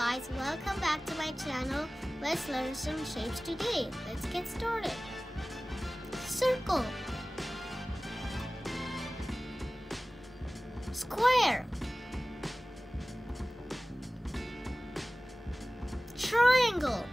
guys, welcome back to my channel. Let's learn some shapes today. Let's get started. Circle. Square. Triangle.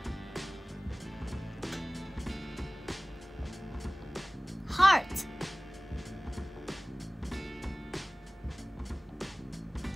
Heart.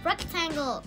Rectangle.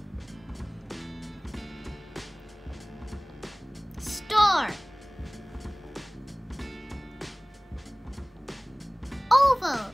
Oval.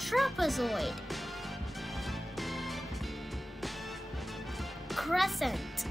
Trapezoid. Crescent.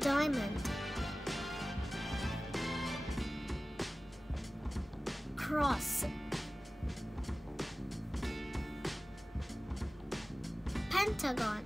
Diamond. Cross. Pentagon.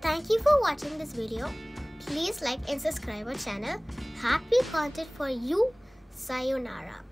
Thank you for watching this video. Please like and subscribe our channel. Happy content for you. Sayonara.